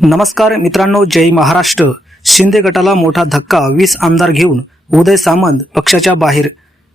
नमस्कार मित्रांनो जय महाराष्ट्र. शिंदे गटाला मोठा धक्का वीस आमदार घेऊन उदय सामंत पक्षाच्या बाहेर.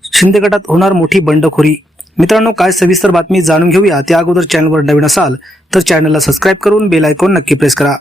शिंदे गटात होणार मोठी बंडखोरी. मित्रांनो काय सविस्तर बातमी जाणून घेऊया त्या अगोदर चॅनलवर नवीन असाल तर चॅनलला सबस्क्राईब करून बेल आयकॉन नक्की प्रेस करा.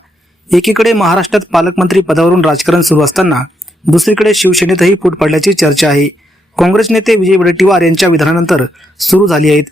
एकीकडे महाराष्ट्रात पालकमंत्री पदावरून राजकारण सुरू असताना दुसरीकडे शिवसेनेतही फूट पडल्याची चर्चा आहे. काँग्रेस नेते विजय वडेट्टीवार यांच्या विधानानंतर सुरू झाली आहेत.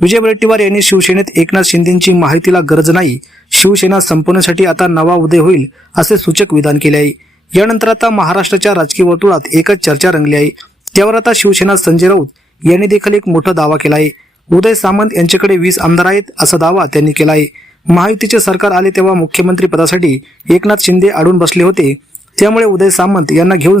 विजय वडेट्टीवार यांनी शिवसेनेत एकनाथ शिंदेची माहितीला गरज नाही शिवसेना संपवण्यासाठी आता नवा उदय होईल असे सूचक विधान केले आहे. यानंतर आता महाराष्ट्राच्या राजकीय वर्तुळात एकच चर्चा रंगली आहे. त्यावर आता शिवसेना संजय राऊत यांनी देखील एक मोठा दावा केला आहे. उदय सामंत यांच्याकडे वीस आमदार आहेत असा दावा त्यांनी केला आहे. महायुतीचे सरकार आले तेव्हा मुख्यमंत्री पदासाठी एकनाथ शिंदे अडून बसले होते. त्यामुळे उदय सामंत यांना घेऊन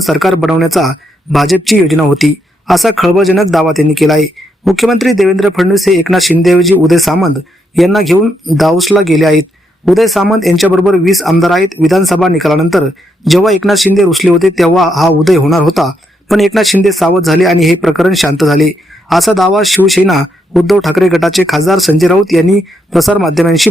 सरकार बनवण्याचा भाजपची योजना होती असा खळबळजनक दावा त्यांनी केला आहे. मुख्यमंत्री देवेंद्र फडणवीस हे एकनाथ शिंदेऐवजी उदय सामंत यांना घेऊन दाऊसला गेले आहेत. उदय सामंत यांच्याबरोबर वीस आमदार आहेत. विधानसभा निकालानंतर जेव्हा एकनाथ शिंदे रुसले होते तेव्हा हा उदय होणार होता. पण एकनाथ शिंदे सावध झाले आणि हे प्रकरण शांत झाले. असा दावा शिवसेना उद्धव ठाकरे गटाचे खासदार संजय राऊत यांनी प्रसारमाध्यमांशी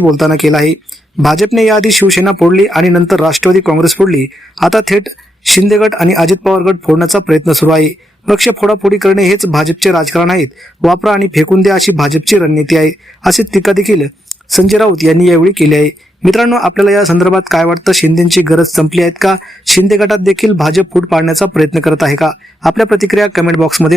बोलताना केला आहे. भाजपने याआधी शिवसेना फोडली आणि नंतर राष्ट्रवादी काँग्रेस फोडली. आता थेट शिंदे गट आणि अजित पवार गट फोडण्याचा प्रयत्न सुरू आहे. पक्ष फोडाफोडी करणे हेच भाजपचे राजकारण आहेत. वापरा आणि फेकून द्या अशी भाजपची रणनीती आहे. अशी टीका देखील संजय राऊत यांनी यावेळी केली आहे. मित्रांनो आपल्याला या संदर्भात काय वाटतं? शिंदेची गरज संपली आहेत का? शिंदे गटात देखील भाजप फूट पाडण्याचा प्रयत्न करत आहे का? आपल्या प्रतिक्रिया कमेंट बॉक्समध्ये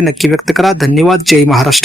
नक्की व्यक्त करा. धन्यवाद. जय महाराष्ट्र.